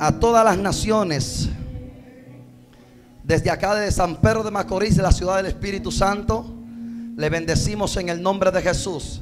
a todas las naciones. Desde acá de San Pedro de Macorís, de la ciudad del Espíritu Santo, le bendecimos en el nombre de Jesús.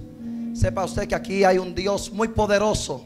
Sepa usted que aquí hay un Dios muy poderoso,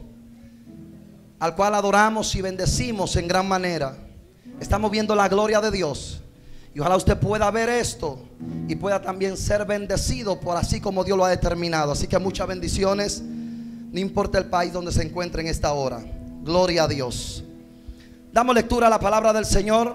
al cual adoramos y bendecimos en gran manera. Estamos viendo la gloria de Dios. Y ojalá usted pueda ver esto y pueda también ser bendecido por así como Dios lo ha determinado. Así que muchas bendiciones, no importa el país donde se encuentre en esta hora. Gloria a Dios. Damos lectura a la palabra del Señor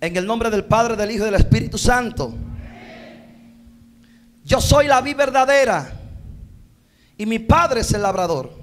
en el nombre del Padre, del Hijo y del Espíritu Santo. Yo soy la vid verdadera y mi Padre es el labrador.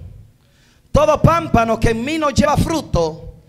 Todo pámpano que en mí no lleva fruto,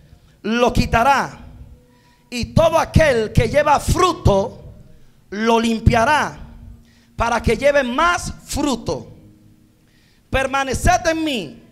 lo quitará. Y todo aquel que lleva fruto, lo limpiará para que lleve más fruto. Permaneced en mí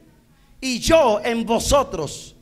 y yo en vosotros.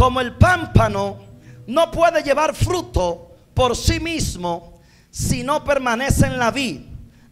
Como el pámpano no puede llevar fruto por sí mismo si no permanece en la vid,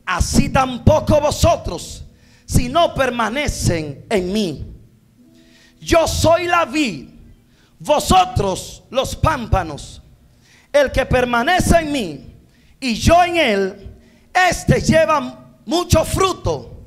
así tampoco vosotros si no permanecen en mí. Yo soy la vid, vosotros los pámpanos. El que permanece en mí y yo en él, este lleva mucho fruto,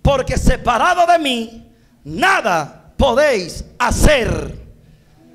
porque separado de mí, nada podéis hacer.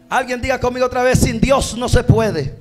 Alguien diga conmigo otra vez, sin Dios no se puede.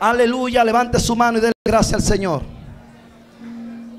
Aleluya, levante su mano y déle gracias al Señor.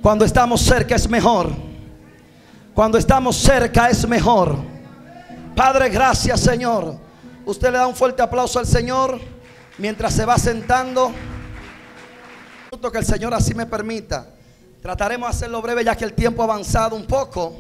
Cuando estamos cerca es mejor. Cuando estamos cerca es mejor. Padre, gracias Señor. Usted le da un fuerte aplauso al Señor mientras se va sentando. Que el Señor así me permita. Trataremos de hacerlo breve ya que el tiempo ha avanzado un poco.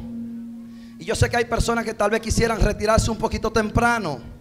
Y yo sé que hay personas que tal vez quisieran retirarse un poquito temprano.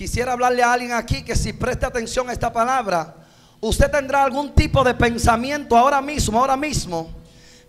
Quisiera hablarle a alguien aquí que si presta atención a esta palabra, usted tendrá algún tipo de pensamiento ahora mismo, ahora mismo.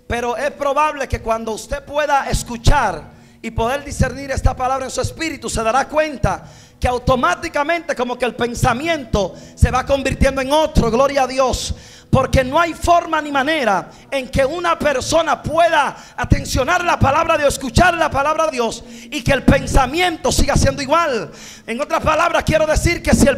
Pero es probable que cuando usted pueda escuchar y poder discernir esta palabra en su espíritu, se dará cuenta que automáticamente como que el pensamiento se va convirtiendo en otro, gloria a Dios. Porque no hay forma ni manera en que una persona pueda atencionar la palabra de Dios, escuchar la palabra de Dios y que el pensamiento siga siendo igual. En otras palabras, quiero decir que si el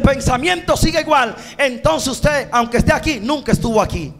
pensamiento sigue igual, entonces usted, aunque esté aquí, nunca estuvo aquí.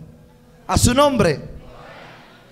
A su nombre.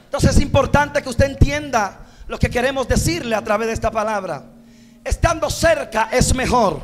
Entonces es importante que usted entienda lo que queremos decirle a través de esta palabra. Estando cerca es mejor.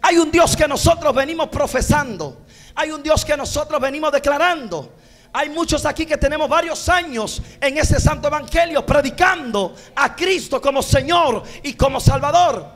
Hay un Dios que nosotros venimos profesando. Hay un Dios que nosotros venimos declarando. Hay muchos aquí que tenemos varios años en ese santo evangelio predicando a Cristo como Señor y como Salvador.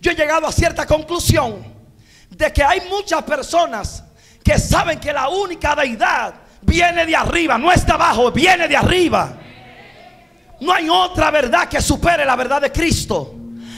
Yo he llegado a cierta conclusión de que hay muchas personas que saben que la única deidad viene de arriba, no está abajo, viene de arriba. No hay otra verdad que supere la verdad de Cristo.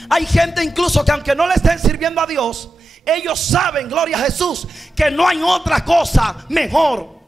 Hay gente incluso que aunque no le estén sirviendo a Dios, ellos saben, gloria a Jesús, que no hay otra cosa mejor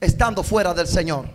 estando fuera del Señor.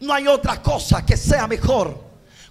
No hay otra cosa que sea mejor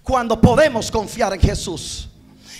cuando podemos confiar en Jesús.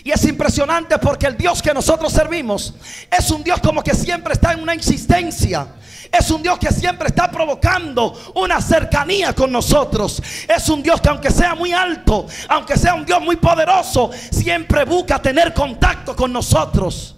Y es impresionante porque el Dios que nosotros servimos es un Dios como que siempre está en una insistencia. Es un Dios que siempre está provocando una cercanía con nosotros. Es un Dios que aunque sea muy alto, aunque sea un Dios muy poderoso, siempre busca tener contacto con nosotros.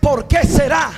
¿Por qué será?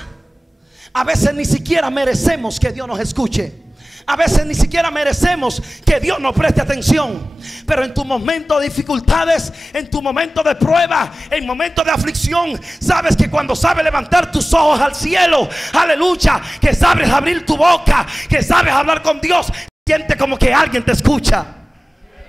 A veces ni siquiera merecemos que Dios nos escuche. A veces ni siquiera merecemos que Dios nos preste atención. Pero en tu momento de dificultades, en tu momento de prueba, en momento de aflicción, sabes que cuando sabes levantar tus ojos al cielo, aleluya, que sabes abrir tu boca, que sabes hablar con Dios, siente como que alguien te escucha.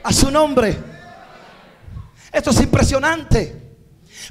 A su nombre. Esto es impresionante.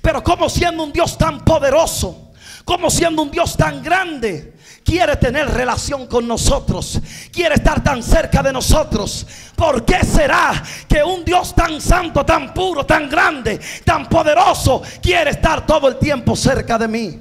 Pero como siendo un Dios tan poderoso, como siendo un Dios tan grande, quiere tener relación con nosotros, quiere estar tan cerca de nosotros. ¿Por qué será que un Dios tan santo, tan puro, tan grande, tan poderoso, quiere estar todo el tiempo cerca de mí?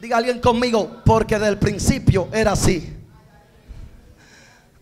Diga alguien conmigo, porque del principio era así.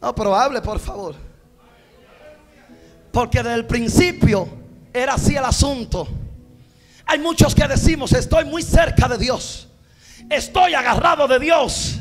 No, pero hable por favor. Porque del principio era así el asunto. Hay muchos que decimos, estoy muy cerca de Dios. Estoy agarrado de Dios.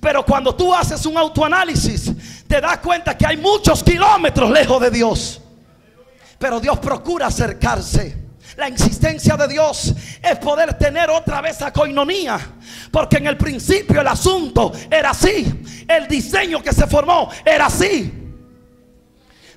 Pero cuando tú haces un autoanálisis, te das cuenta que hay muchos kilómetros lejos de Dios. Pero Dios procura acercarse. La insistencia de Dios es poder tener otra vez a coinonía. Porque en el principio el asunto era así. El diseño que se formó era así.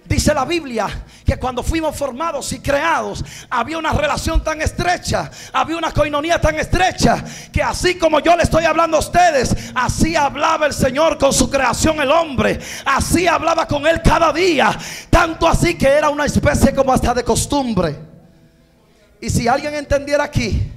Dice la Biblia que cuando fuimos formados y creados había una relación tan estrecha, había una coinonía tan estrecha, que así como yo le estoy hablando a ustedes, así hablaba el Señor con su creación el hombre, así hablaba con él cada día, tanto así que era una especie como hasta de costumbre. Y si alguien entendiera aquí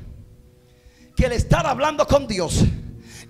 que el estar hablando con Dios,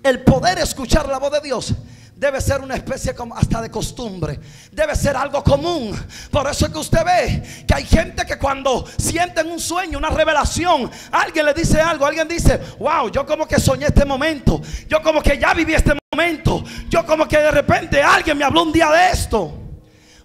el poder escuchar la voz de Dios, debe ser una especie como hasta de costumbre. Debe ser algo común. Por eso es que usted ve que hay gente que cuando sienten un sueño, una revelación, alguien le dice algo, alguien dice, wow, yo como que soñé este momento. Yo como que ya viví este momento. Yo como que de repente alguien me habló un día de esto.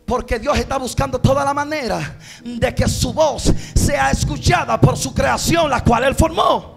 Porque Dios está buscando toda la manera de que su voz sea escuchada por su creación, la cual Él formó.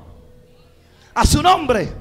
A su nombre.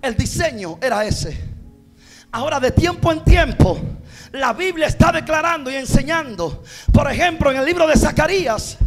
El diseño era ese. Ahora de tiempo en tiempo, la Biblia está declarando y enseñando. Por ejemplo, en el libro de Zacarías,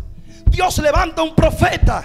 Dios levanta un profeta.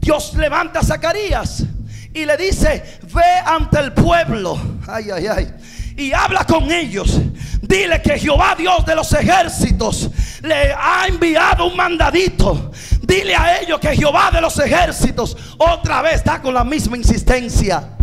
Dios levanta a Zacarías y le dice, ve ante el pueblo. Ay, ay, ay. Y habla con ellos. Dile que Jehová Dios de los ejércitos le ha enviado un mandadito. Dile a ellos que Jehová de los ejércitos otra vez está con la misma insistencia.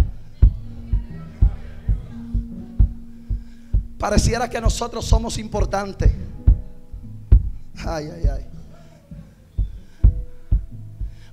Pareciera que nosotros somos importantes. Ay, ay, ay.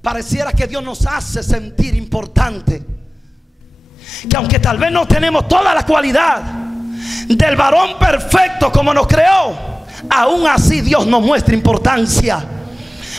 Pareciera que Dios nos hace sentir importante. Que aunque tal vez no tenemos toda la cualidad del varón perfecto como nos creó, aún así Dios nos muestra importancia.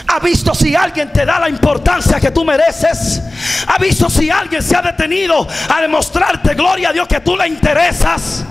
¿Ha visto si alguien te da la importancia que tú mereces? ¿Ha visto si alguien se ha detenido a demostrarte, gloria a Dios, que tú le interesas?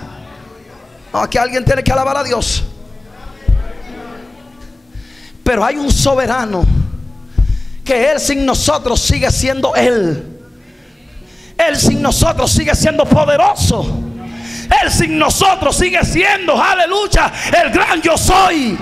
Que alguien tiene que alabar a Dios. Pero hay un soberano que Él sin nosotros sigue siendo Él. Él sin nosotros sigue siendo poderoso. Él sin nosotros sigue siendo, aleluya, el gran yo soy.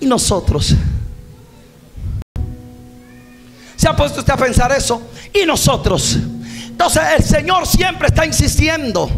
Y nosotros. ¿Se ha puesto usted a pensar eso? Y nosotros. Entonces el Señor siempre está insistiendo.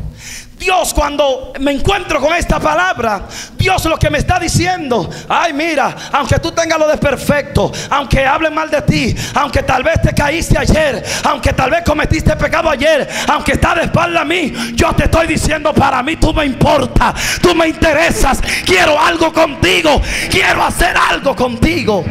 Dios cuando me encuentro con esta palabra, Dios lo que me está diciendo, ay mira, aunque tú tengas lo de perfecto, aunque hablen mal de ti, aunque tal vez te caíste ayer, aunque tal vez cometiste pecado ayer, aunque está de espalda a mí, yo te estoy diciendo para mí tú me importa, tú me interesas, quiero algo contigo, quiero hacer algo contigo.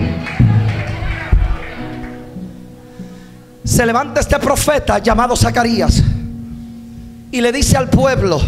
Se levanta este profeta llamado Zacarías y le dice al pueblo,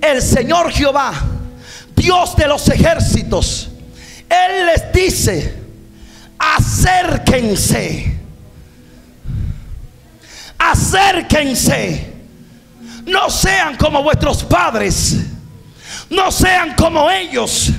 el Señor Jehová, Dios de los ejércitos, Él les dice, acérquense, acérquense, no sean como vuestros padres, no sean como ellos.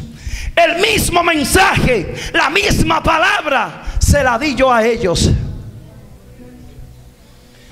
El mismo mensaje, la misma palabra, se la di yo a ellos.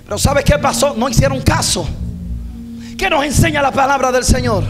Pero ¿sabe qué pasó? No hicieron caso. ¿Qué nos enseña la palabra del Señor?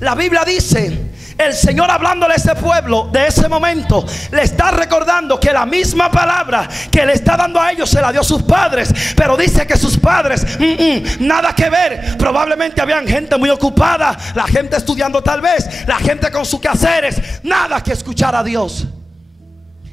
La Biblia dice, el Señor hablándole a ese pueblo de ese momento, le está recordando que la misma palabra que le está dando a ellos se la dio a sus padres. Pero dice que sus padres, mm, mm, nada que ver. Probablemente habían gente muy ocupada, la gente estudiando tal vez, la gente con sus quehaceres, nada que escuchar a Dios.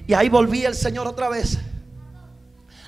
Y ahí volví el Señor otra vez.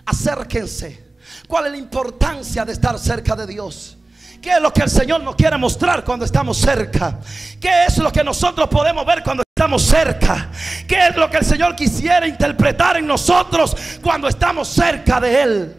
Acérquense ¿Cuál es la importancia de estar cerca de Dios? ¿Qué es lo que el Señor nos quiere mostrar cuando estamos cerca? ¿Qué es lo que nosotros podemos ver cuando estamos cerca? ¿Qué es lo que el Señor quisiera interpretar en nosotros cuando estamos cerca de Él?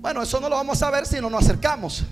Bueno, eso no lo vamos a ver si no nos acercamos.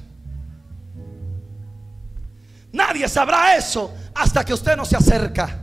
Nadie sabrá eso hasta que usted no se acerca.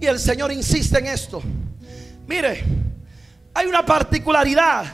Y el Señor insiste en esto. Mire, hay una particularidad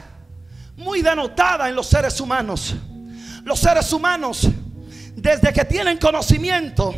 muy denotada en los seres humanos. Los seres humanos, desde que tienen conocimiento,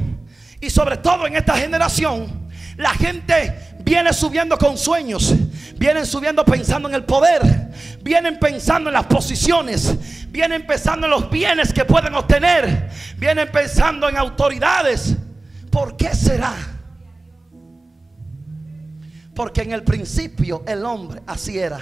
y sobre todo en esta generación, la gente viene subiendo con sueños. Vienen subiendo pensando en el poder. Vienen pensando en las posiciones. Vienen pensando en los bienes que pueden obtener. Vienen pensando en autoridades. ¿Por qué será? Porque en el principio el hombre así era.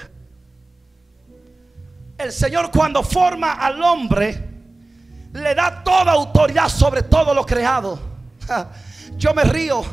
El Señor cuando forma al hombre le da toda autoridad sobre todo lo creado. Yo me río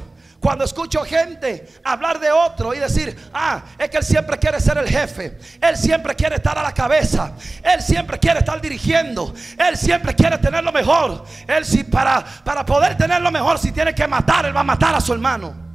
cuando escucho gente hablar de otro y decir, ah, es que él siempre quiere ser el jefe, él siempre quiere estar a la cabeza, él siempre quiere estar dirigiendo, él siempre quiere tener lo mejor. Él si para, para poder tener lo mejor, si tiene que matar, él va a matar a su hermano.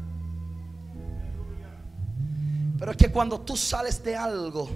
Pero es que cuando tú sales de algo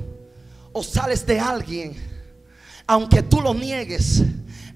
o sales de alguien, aunque tú lo niegues,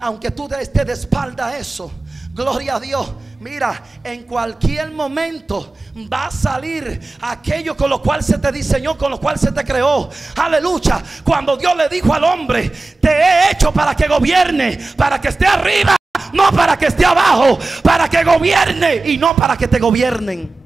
aunque tú estés de espalda a eso, Gloria a Dios. Mira, en cualquier momento va a salir aquello con lo cual se te diseñó, con lo cual se te creó. Aleluya. Cuando Dios le dijo al hombre, te he hecho para que gobierne, para que esté arriba, no para que esté abajo, para que gobierne y no para que te gobiernen.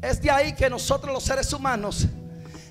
Es de ahí que nosotros los seres humanos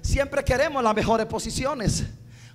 siempre queremos las mejores posiciones.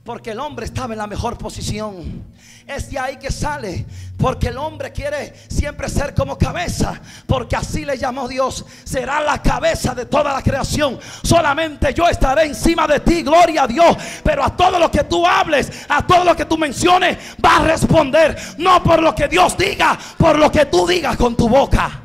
Porque el hombre estaba en la mejor posición. Es de ahí que sale. Porque el hombre quiere siempre ser como cabeza. Porque así le llamó Dios. Será la cabeza de toda la creación. Solamente yo estaré encima de ti. Gloria a Dios. Pero a todo lo que tú hables, a todo lo que tú menciones, va a responder. No por lo que Dios diga, por lo que tú digas con tu boca.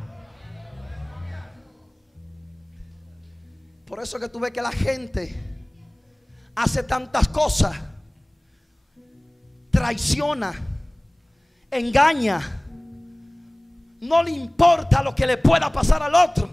Por eso que tú ves que la gente hace tantas cosas, traiciona, engaña, no le importa lo que le pueda pasar al otro,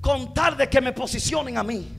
con tal de que me posicionen a mí.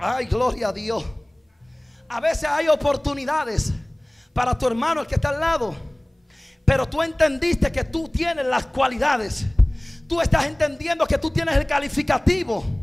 Ay, gloria a Dios. A veces hay oportunidades para tu hermano, el que está al lado, pero tú entendiste que tú tienes las cualidades. Tú estás entendiendo que tú tienes el calificativo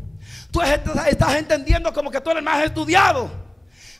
Tú estás entendiendo como que tú eres más estudiado.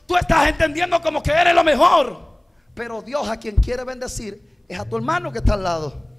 Tú estás entendiendo como que eres lo mejor. Pero Dios a quien quiere bendecir es a tu hermano que está al lado.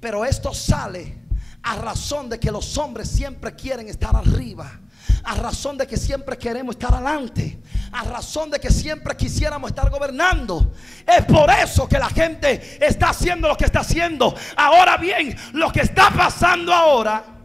Pero esto sale a razón de que los hombres siempre quieren estar arriba. A razón de que siempre queremos estar adelante. A razón de que siempre quisiéramos estar gobernando. Es por eso que la gente está haciendo lo que está haciendo. Ahora bien, lo que está pasando ahora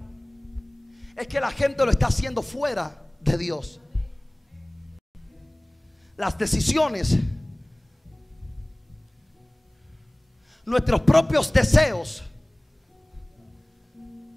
es que la gente lo está haciendo fuera de Dios. Las decisiones, nuestros propios deseos,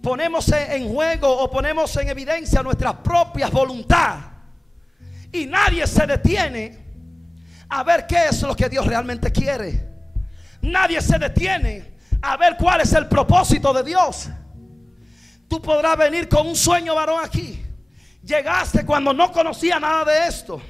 ponemos en juego o ponemos en evidencia nuestra propia voluntad. Y nadie se detiene a ver qué es lo que Dios realmente quiere. Nadie se detiene a ver cuál es el propósito de Dios. Tú podrás venir con un sueño varón aquí. Llegaste cuando no conocía nada de esto.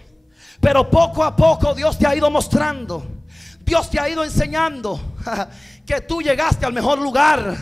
Pero poco a poco Dios te ha ido mostrando. Dios te ha ido enseñando que tú llegaste al mejor lugar.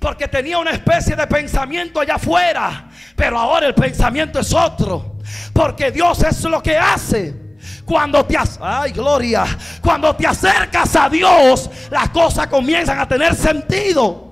Porque tenía una especie de pensamiento allá afuera. Pero ahora el pensamiento es otro. Porque Dios es lo que hace. Cuando te, ay, gloria, cuando te acercas a Dios, las cosas comienzan a tener sentido.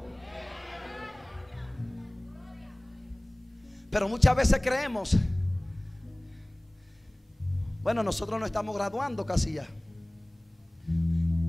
Pero muchas veces creemos, bueno, nosotros no estamos graduando casi ya.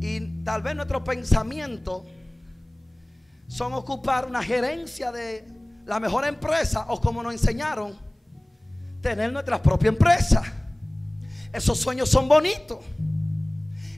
Y tal vez nuestro pensamiento son ocupar una gerencia de la mejor empresa o como nos enseñaron, tener nuestra propia empresa. Esos sueños son bonitos.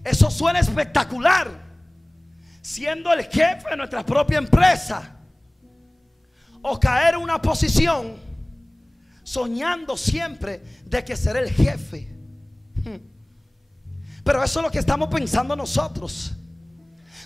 Eso suena espectacular. Siendo el jefe de nuestra propia empresa. O caer en una posición soñando siempre de que seré el jefe. Pero eso es lo que estamos pensando nosotros.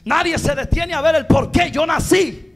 Nadie se detiene a ver el por qué yo nací.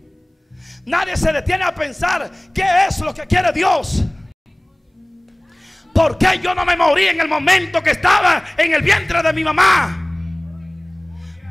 Nadie se detiene a pensar qué es lo que quiere Dios. ¿Por qué yo no me morí en el momento que estaba en el vientre de mi mamá?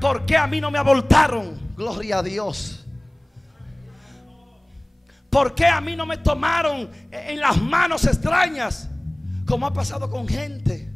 ¿Por qué a mí no me abortaron? Gloria a Dios. ¿Por qué a mí no me tomaron en las manos extrañas? Como ha pasado con gente.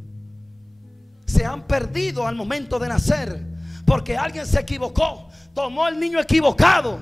Se han perdido al momento de nacer. Porque alguien se equivocó. Tomó el niño equivocado.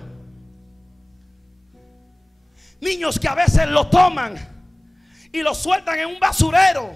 Niños que a veces lo toman y lo sueltan en un basurero.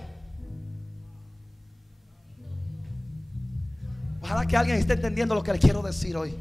Ojalá que alguien esté entendiendo lo que le quiero decir hoy.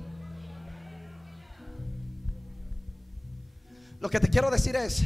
Lo que te quiero decir es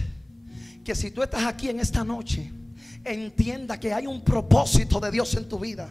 que si tú estás aquí en esta noche, entienda que hay un propósito de Dios en tu vida.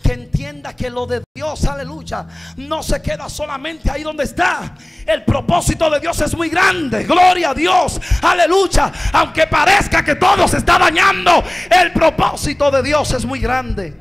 Que entienda que lo de Dios, aleluya, no se queda solamente ahí donde está. El propósito de Dios es muy grande. Gloria a Dios, aleluya. Aunque parezca que todo se está dañando, el propósito de Dios es muy grande.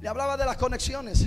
Le hablaba de las conexiones.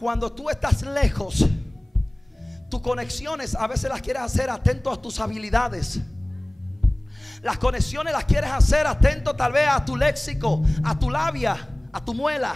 Cuando tú estás lejos, tus conexiones a veces las quieres hacer atento a tus habilidades. Las conexiones las quieres hacer atento tal vez a tu léxico, a tu labia, a tu muela.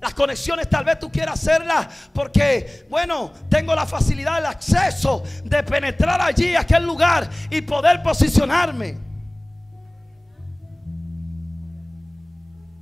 Las conexiones tal vez tú quieras hacerlas porque, bueno, tengo la facilidad, el acceso de penetrar allí, aquel lugar y poder posicionarme.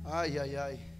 Ay, ay, ay.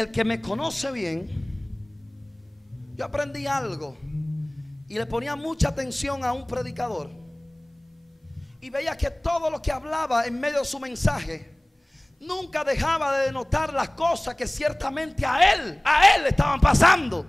El que me conoce bien, yo aprendí algo y le ponía mucha atención a un predicador. Y veía que todo lo que hablaba en medio de su mensaje, nunca dejaba de denotar las cosas que ciertamente a él, a él estaban pasando.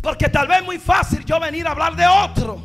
Porque tal vez es muy fácil yo venir a hablar de otro,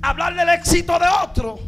hablar del éxito de otro,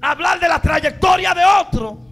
hablar de la trayectoria de otro.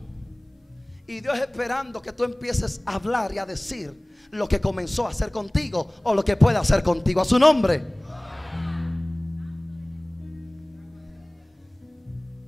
Y Dios esperando que tú empieces a hablar y a decir lo que comenzó a hacer contigo o lo que puede hacer contigo a su nombre.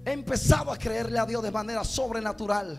He empezado a creerle a Dios de manera sobrenatural.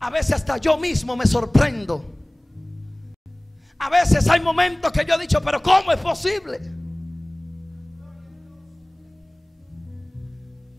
A veces hasta yo mismo me sorprendo. A veces hay momentos que yo he dicho, pero ¿cómo es posible?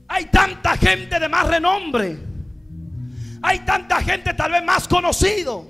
Hay tanta gente de más renombre hay tanta gente tal vez más conocido.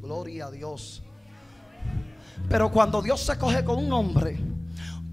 Gloria a Dios. Pero cuando Dios se coge con un hombre,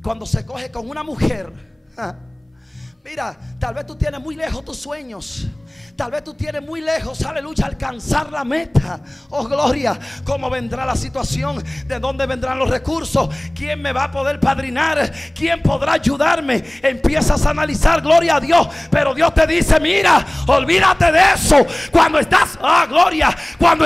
cuando se coge con una mujer, mira, tal vez tú tienes muy lejos tus sueños. Tal vez tú tienes muy lejos, aleluya, alcanzar la meta. Oh, gloria, cómo vendrá la situación, de dónde vendrán los recursos, quién me va a poder padrinar, quién podrá ayudarme. Empiezas a analizar, gloria a Dios, pero Dios te dice, mira, olvídate de eso. Cuando estás, ah, gloria, cuando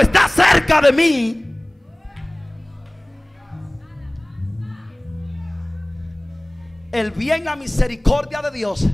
estás cerca de mí. El bien, la misericordia de Dios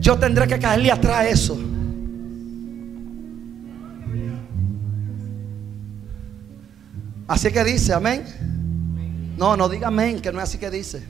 yo tendré que caerle atrás a eso. Así que dice, amén. No, no diga amén, que no es así que dice.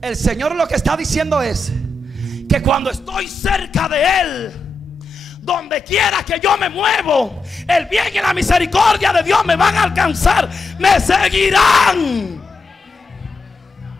El Señor lo que está diciendo es que cuando estoy cerca de Él, donde quiera que yo me muevo, el bien y la misericordia de Dios me van a alcanzar, me seguirán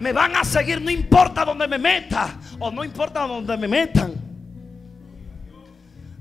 me van a seguir, no importa donde me meta o no importa donde me metan.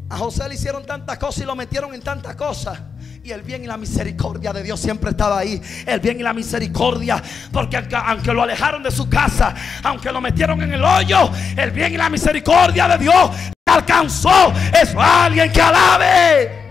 A José le hicieron tantas cosas y lo metieron en tantas cosas. Y el bien y la misericordia de Dios siempre estaba ahí. El bien y la misericordia. Porque aunque, lo alejaron de su casa, aunque lo metieron en el hoyo, el bien y la misericordia de Dios alcanzó. Es alguien que alabe.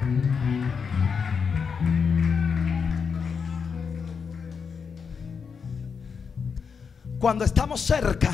Cuando estamos cerca,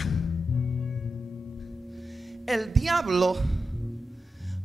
el diablo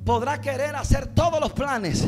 podrá querer hacer todos los planes.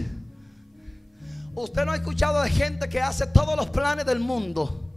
Usted no ha escuchado de gente que hace todos los planes del mundo.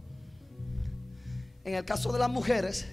En el caso de las mujeres,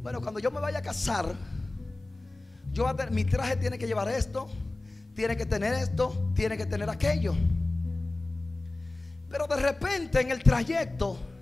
bueno, cuando yo me vaya a casar, yo mi traje tiene que llevar esto, tiene que tener esto, tiene que tener aquello. Pero de repente en el trayecto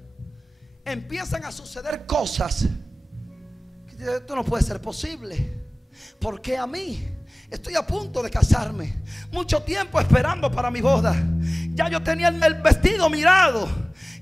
empiezan a suceder cosas. Esto no puede ser posible. Porque a mí estoy a punto de casarme. Mucho tiempo esperando para mi boda. Ya yo tenía el vestido mirado.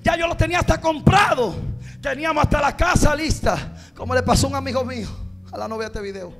Ya yo lo tenía hasta comprado. Teníamos hasta la casa lista. Como le pasó a un amigo mío. A la novia de este video.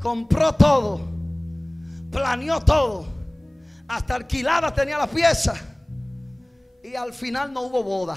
Compró todo. Planeó todo hasta alquilada tenía la pieza. Y al final no hubo boda.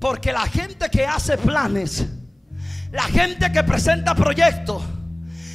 Porque la gente que hace planes, la gente que presenta proyectos,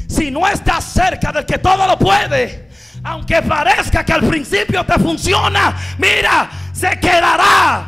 si no estás cerca del que todo lo puede, aunque parezca que al principio te funciona, mira, se quedará.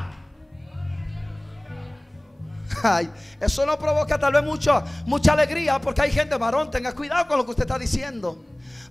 Eso no provoca tal vez mucho, mucha alegría porque hay gente, varón, tenga cuidado con lo que usted está diciendo.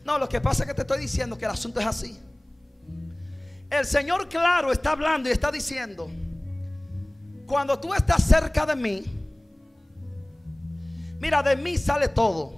No, lo que pasa es que te estoy diciendo que el asunto es así. El Señor claro está hablando y está diciendo, cuando tú estás cerca de mí, mira, de mí sale todo.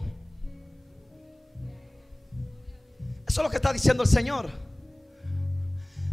Eso es lo que está diciendo el Señor.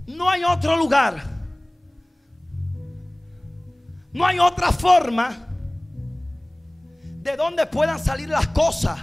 No hay otro lugar. No hay otra forma de donde puedan salir las cosas.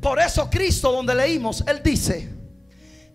Por eso Cristo, donde leímos, Él dice,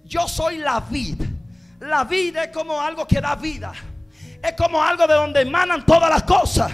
yo soy la vid. La vida es como algo que da vida. Es como algo de donde emanan todas las cosas.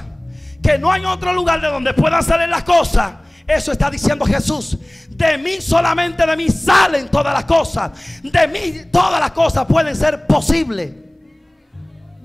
Que no hay otro lugar de donde puedan salir las cosas. Eso está diciendo Jesús. De mí solamente de mí salen todas las cosas. De mí todas las cosas pueden ser posibles.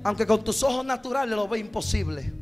Aunque con tus ojos naturales lo ve imposible.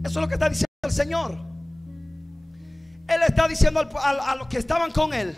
Eso es lo que está diciendo el Señor. Él está diciendo a, los que estaban con él.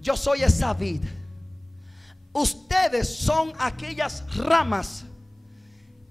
Yo soy esa vid. Ustedes son aquellas ramas.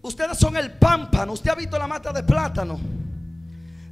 Ustedes son el pámpano. Usted ha visto la mata de plátano.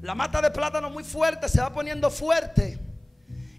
La mata de plátano muy fuerte se va poniendo fuerte.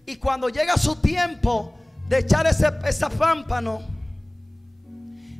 Y cuando llega su tiempo de echar ese, esa pámpano,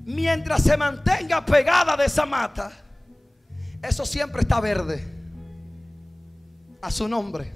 mientras se mantenga pegada de esa mata, eso siempre está verde. A su nombre.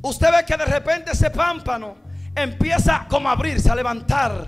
Usted ve que de repente ese pámpano empieza como a abrirse, a levantar,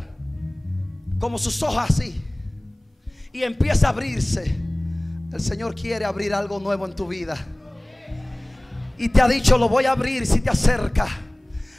como sus hojas así. Y empieza a abrirse. El Señor quiere abrir algo nuevo en tu vida. Y te ha dicho, lo voy a abrir si te acerca.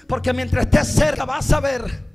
Porque mientras estés cerca vas a ver.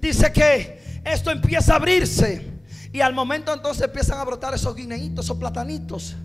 Dice que esto empieza a abrirse. Y al momento entonces empiezan a brotar esos guineitos, esos platanitos.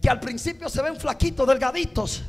Que al principio se ven flaquitos, delgaditos.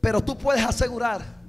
Pero tú puedes asegurar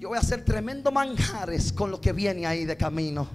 yo voy a hacer tremendo manjares con lo que viene ahí de camino.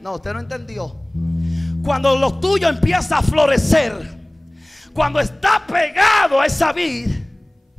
No, usted no entendió. Cuando lo tuyo empieza a florecer, cuando está pegado a esa vid,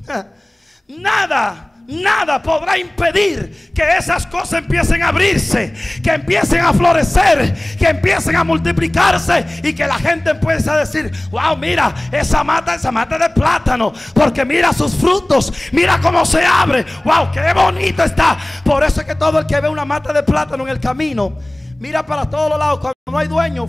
nada nada podrá impedir que esas cosas empiecen a abrirse, que empiecen a florecer, que empiecen a multiplicarse y que la gente empiece a decir, wow, mira, esa mata, esa mata de plátano, porque mira sus frutos, mira cómo se abre, wow, qué bonito está. Por eso es que todo el que ve una mata de plátano en el camino, mira para todos los lados, cuando no hay dueño,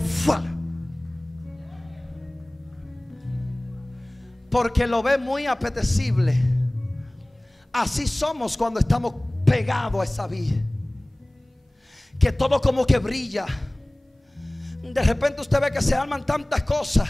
porque lo ve muy apetecible. Así somos cuando estamos pegados a esa vida. Que todo como que brilla. De repente usted ve que se arman tantas cosas.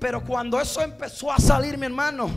Pero cuando eso empezó a salir, mi hermano,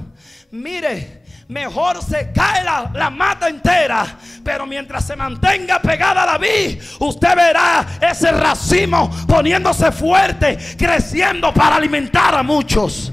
mire, mejor se cae la, mata entera. Pero mientras se mantenga pegada a la vid, usted verá ese racimo poniéndose fuerte, creciendo para alimentar a muchos.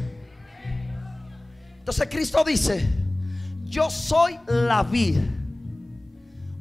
Entonces Cristo dice, yo soy la vid.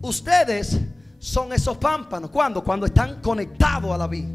Ustedes son esos pámpanos. ¿Cuándo? Cuando están conectados a la vid.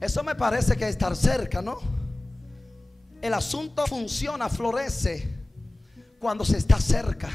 Eso me parece que estar cerca, ¿no? El asunto funciona, florece cuando se está cerca.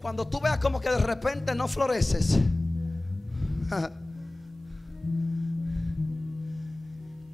Cuando tú veas como que de repente no floreces.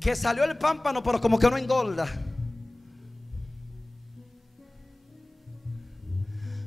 que salió el pámpano, pero como que no engorda.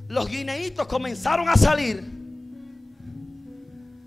Los guineitos comenzaron a salir.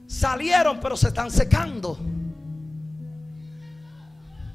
Salieron, pero se están secando.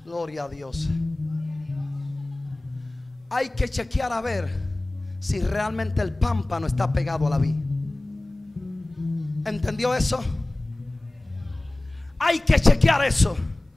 Gloria a Dios. Hay que chequear a ver si realmente el pámpano está pegado a la vid. ¿Entendió eso? Hay que chequear eso.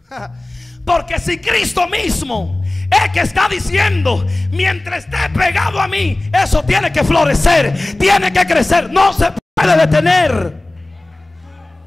Porque si Cristo mismo es que está diciendo, mientras esté pegado a mí, eso tiene que florecer, tiene que crecer, no se puede detener.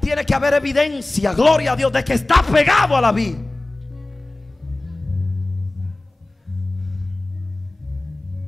Tiene que haber evidencia, gloria a Dios, de que está pegado a la vida.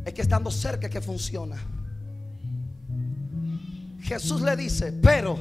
Es que estando cerca que funciona. Jesús le dice, pero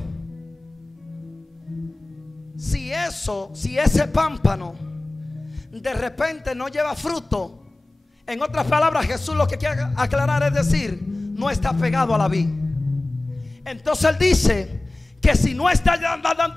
si eso, si ese pámpano de repente no lleva fruto, en otras palabras, Jesús lo que quiere aclarar es decir, no está pegado a la vid. Entonces él dice que si no está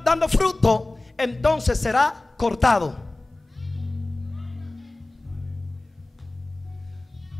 dando fruto, entonces será cortado.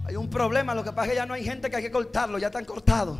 Hay un problema, lo que pasa es que ya no hay gente que hay que cortarlo, ya están cortados.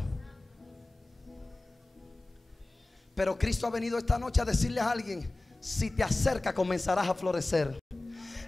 Pero Cristo ha venido esta noche a decirle a alguien, si te acerca comenzarás a florecer.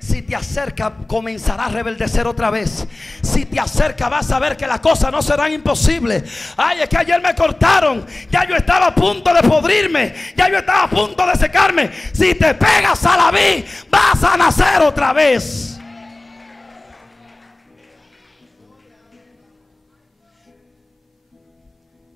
Si te acerca, comenzará a rebeldecer otra vez. Si te acerca, vas a ver que las cosas no serán imposibles. Ay, es que ayer me cortaron. Ya yo estaba a punto de podrirme. Ya yo estaba a punto de secarme. Si te pegas a la vid, vas a nacer otra vez.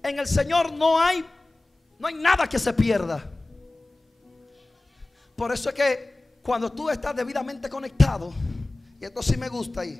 En el Señor no hay no hay nada que se pierda. Por eso es que cuando tú estás debidamente conectado, y esto sí me gusta ahí,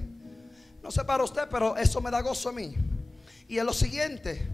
no sé para usted, pero eso me da gozo a mí. Y es lo siguiente,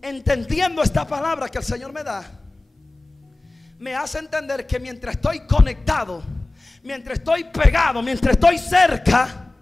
entendiendo esta palabra que el Señor me da, me hace entender que mientras estoy conectado, mientras estoy pegado, mientras estoy cerca,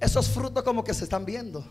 esos frutos como que se están viendo.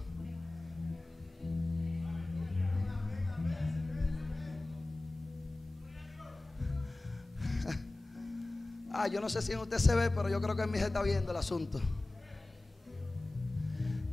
Ah, yo no sé si usted se ve, pero yo creo que en mí se está viendo el asunto.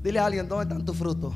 Dile a alguien, ¿dónde están tus frutos?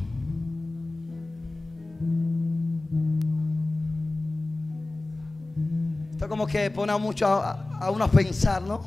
Esto como que pone a mucho a, uno a pensar, ¿no?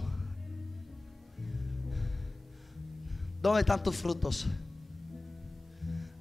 ¿Dónde están tus frutos?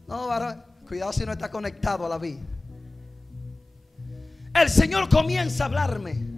No, cuidado si no está conectado a la vida. El Señor comienza a hablarme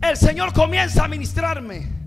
el Señor comienza a ministrarme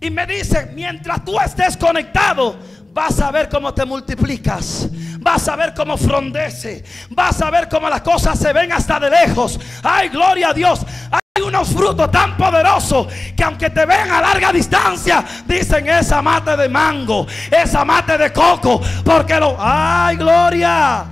y me dice, mientras tú estés conectado, vas a ver cómo te multiplicas. Vas a ver cómo frondece. Vas a ver cómo las cosas se ven hasta de lejos. Ay, gloria a Dios. Hay unos frutos tan poderosos que aunque te ven a larga distancia, dicen esa mate de mango, esa mate de coco, porque lo... Ay, gloria.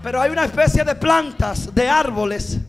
Pero hay una especie de plantas, de árboles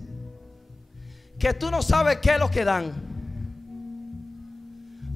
que tú no sabes qué es lo que dan.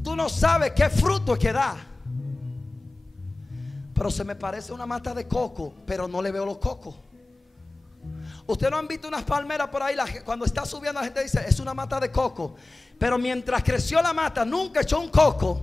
Tú no sabes qué fruto es que da. Pero se me parece una mata de coco, pero no le veo los cocos. Usted no han visto unas palmeras por ahí, cuando está subiendo la gente dice, es una mata de coco. Pero mientras creció la mata, nunca echó un coco.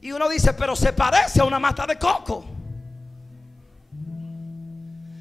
Y uno dice, pero se parece a una mata de coco.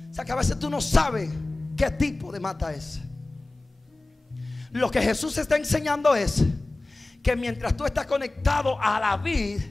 O sea que a veces tú no sabes qué tipo de mata es. Lo que Jesús está enseñando es que mientras tú estás conectado a la vid,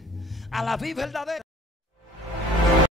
a la vid verdadera,